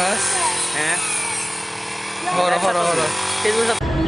হ্যাঁ?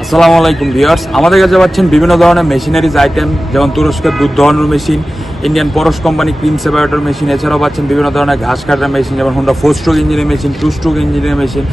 আসসালামু আলাইকুম ভিউয়ার্স। আমাদের কাছে পাচ্ছেন বিভিন্ন ধরনের মেশিনারিজ আইটেম যেমন তুরস্কের দুধ দহনের machine Indian Paras company cream separator machine এছাড়াও পাচ্ছেন বিভিন্ন ধরনের ঘাস কাটার মেশিন যেমন হোন্ডা ফোর স্ট্রোক ইঞ্জিনের মেশিন টু স্ট্রোক ইঞ্জিনের মেশিন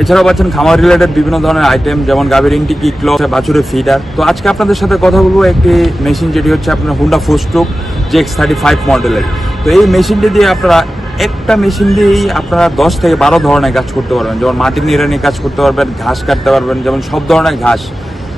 এছাড়াও পাচ্ছেন খামার রিলেটেড বিভিন্ন ধরনের আইটেম যেমন গাভীর ইন্টিকি ক্লথ বাছুরের ফিডার তো আজকে আপনাদের সাথে কথা বলব একটি মেশিন যেটি হচ্ছে আপনার Honda four stroke GX thirty five মডেলের তো এই মেশিনটি দিয়ে আপনারা একটা মেশিন দিয়েই আপনারা দশ থেকে বারো ধরনের কাজ করতে পারবেন। যেমন মাটির নিড়ানি কাজ করতে পারবেন, ঘাস কাটতে পারবেন, যেমন সব ধরনের ঘাস।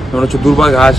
যেমন হচ্ছে দুর্বা ঘাস,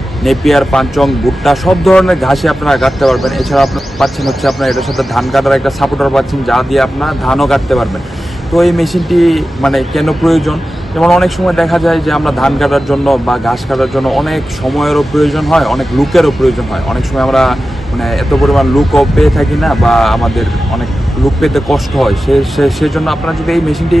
নেপিয়ার, পাঞ্চং, ভুট্টা, সব ধরনের ঘাসে আপনারা কাটতে পারবেন। এছাড়া আপনার পাচ্ছেন হচ্ছে আপনার এটার সাথে ধান কাটার একটা সাপোর্টার পাচ্ছেন, যা দিয়ে আপনার ধানও কাটতে পারবেন। তো এই মেশিনটি মানে কেন প্রয়োজন? যেমন অনেক সময় দেখা যায় যে আমরা ধান কাটার জন্য বা ঘাস কাটার জন্য অনেক সময়েরও প্রয়োজন হয়, অনেক লুকেরও প্রয়োজন হয়। অনেক সময় আমরা মানে এত পরিমাণ লুকও পেয়ে থাকি না বা আমাদের অনেক লুক পেতে কষ্ট হয়। সে সেজন্য আপনারা যদি এই মেশিনটি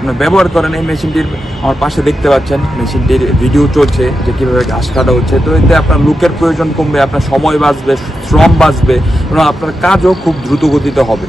মানে ব্যবহার করেন, এই মেশিনটির আমার পাশে দেখতে পাচ্ছেন, মেশিনটির ভিডিও চলছে, যে কীভাবে ঘাস কাটা হচ্ছে। তো এতে আপনার লুকের প্রয়োজন কমবে, আপনার সময় বাঁচবে, শ্রম বাঁচবে, এবং আপনার কাজও খুব দ্রুত গতিতে হবে।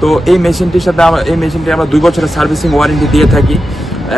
তো এই মেশিনটির সাথে আমরা, এই মেশিনটি আমরা দুই বছরের সার্ভিসিং ওয়ারেন্টি দিয়ে থাকি,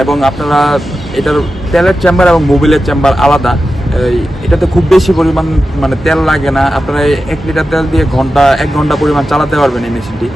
এবং আপনারা, এটার তেলের চেম্বার এবং মোবিলের চেম্বার আলাদা। এটাতে খুব বেশি পরিমাণ মানে তেল লাগে না। আপনারা এক লিটার তেল দিয়ে ঘণ্টা, এক ঘণ্টা পরিমাণ চালাতে পারবেন এই মেশিনটি।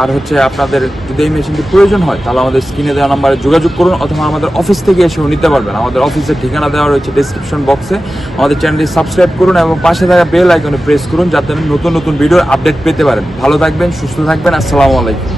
আর হচ্ছে আপনাদের যদি এই মেশিনটি প্রয়োজন হয়, তাহলে আমাদের স্ক্রিনে দেওয়া নাম্বারে যোগাযোগ করুন, অথবা আমাদের অফিস থেকে এসেও নিতে পারবেন। আমাদের অফিসের ঠিকানা দেওয়া রয়েছে ডিসক্রিপশন বক্সে আমাদের চ্যানেলটি সাবস্ক্রাইব করুন এবং পাশে থাকা বেল আইকনে প্রেস করুন, যাতে নতুন নতুন ভিডিওর আপডেট পেতে পারেন। ভালো থাকবেন, সুস্থ থাকবেন, আসসালামু আলাইকুম।